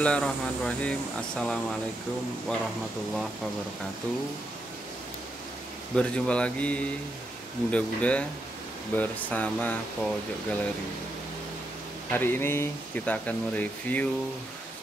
Bismillahirrahmanirrahim. Assalamualaikum warahmatullahi wabarakatuh. Berjumpa lagi Bunda-bunda bersama Pojok Galeri. Hari ini kita akan mereview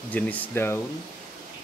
jenis daun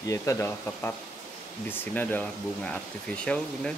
Yaitu adalah tetap di sini adalah bunga artificial Bunda.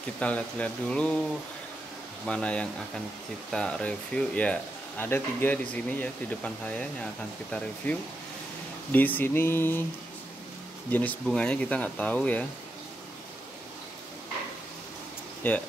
Kita lihat-lihat dulu mana yang akan kita review ya ada tiga di sini ya di depan saya yang akan kita review. Di sini jenis bunganya kita nggak tahu ya. Ya.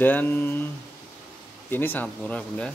Dan ini sangat murah bunda.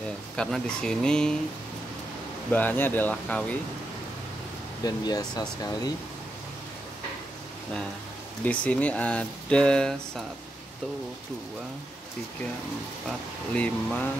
Ya karena di sini bahannya adalah kawi dan biasa sekali. Nah di sini ada satu dua tiga empat lima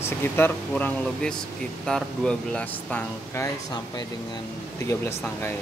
sekitar kurang lebih sekitar 12 tangkai sampai dengan 13 tangkai.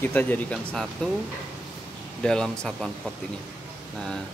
Kita jadikan satu dalam satuan pot ini. Nah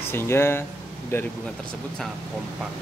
sehingga dari bunga tersebut sangat kompak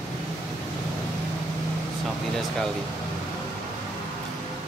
sangat indah sekali.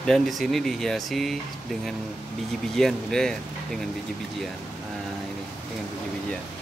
Dan di sini dihiasi dengan biji-bijian bunda ya? Dengan biji-bijian. Nah ini dengan biji-bijian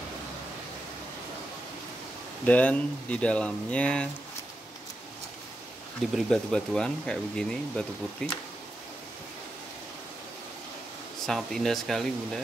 dan di dalamnya diberi batu-batuan kayak begini batu putih. Sangat indah sekali bunda.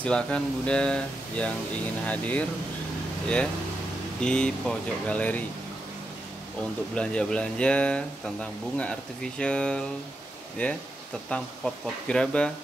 Silakan bunda yang ingin hadir ya di pojok galeri. Untuk belanja-belanja tentang bunga artificial ya tentang pot-pot gerabah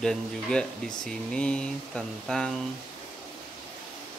dan juga di sini tentang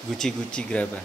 guci-guci gerabah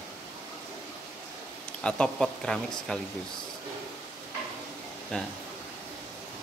atau pot keramik sekaligus. Nah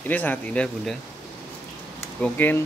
ini sangat indah bunda. Mungkin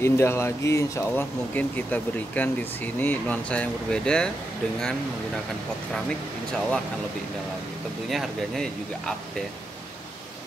indah lagi insya Allah mungkin kita berikan di sini nuansa yang berbeda dengan menggunakan pot keramik. Insya Allah akan lebih indah lagi. Tentunya harganya juga up ya.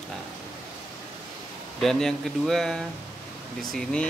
Nah dan yang kedua di sini.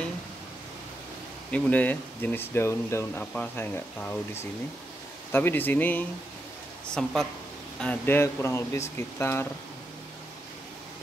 Ini bunda ya jenis daun-daun apa saya nggak tahu di sini. Tapi di sini sempat ada kurang lebih sekitar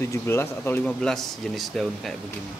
17 atau 15 jenis daun kayak begini.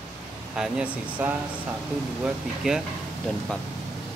Hanya sisa 1 2 3 dan 4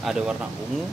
ada warna ungu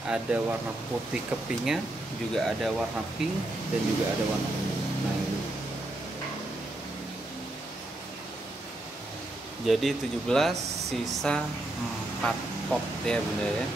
ada warna putih kepingnya juga ada warna pink dan juga ada warna ungu. Nah ini jadi 17 sisa 4 pot ya bunda ya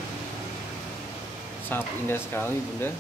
sangat indah sekali bunda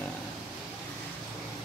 nah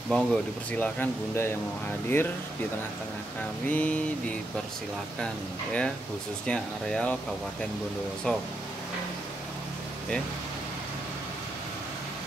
Monggo dipersilakan Bunda yang mau hadir di tengah-tengah kami dipersilakan ya khususnya areal Kabupaten Bondowoso. Ya.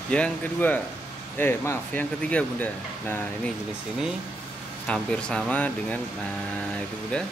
Yang kedua, eh maaf, yang ketiga Bunda. Nah, ini jenis ini hampir sama dengan nah itu Bunda.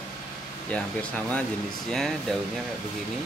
Ya hampir sama jenisnya, daunnya kayak begini.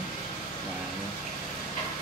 Nah, ini.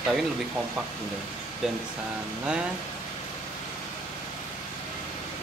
Tapi ini lebih kompak Bunda. Dan di sana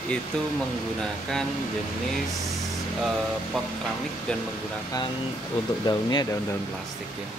itu menggunakan jenis uh, pot keramik dan menggunakan untuk daunnya daun-daun plastik ya.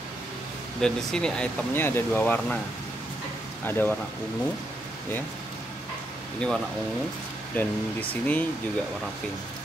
Dan di sini itemnya ada dua warna. Ada warna ungu ya. Ini warna ungu dan di sini juga warna pink.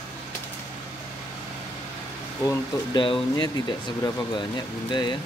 Untuk daunnya tidak seberapa banyak Bunda ya.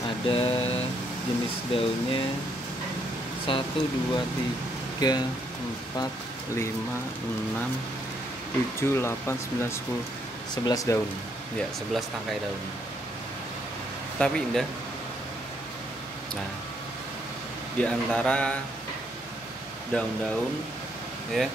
Ada jenis daunnya 1 2 3 4 5 6 7 8 9 10 11 daun ya 11 tangkai daun tapi indah nah di antara daun-daun ya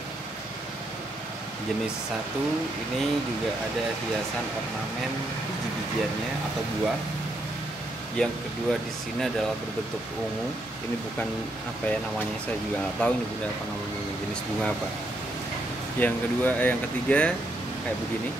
jenis satu ini juga ada hiasan ornamen biji-bijiannya atau buah. Yang kedua di sini adalah berbentuk ungu. Ini bukan apa ya namanya saya juga nggak tahu ini bunga apa namanya jenis bunga apa. Yang kedua eh, yang ketiga kayak begini.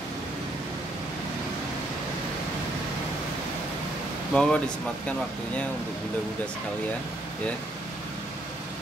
Monggo disempatkan waktunya untuk bunda-bunda sekalian ya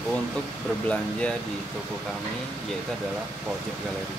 untuk berbelanja di toko kami yaitu adalah pojok galeri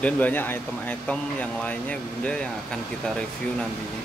dan banyak item-item yang lainnya bunda yang akan kita review nantinya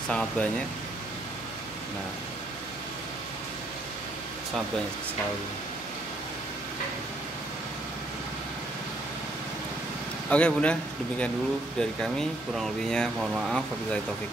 sangat banyak nah sangat banyak sekali Oke bunda, demikian dulu dari kami. Kurang lebihnya mohon maaf. Wabillahi taufiq.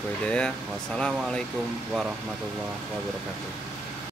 Wassalamualaikum warahmatullahi wabarakatuh.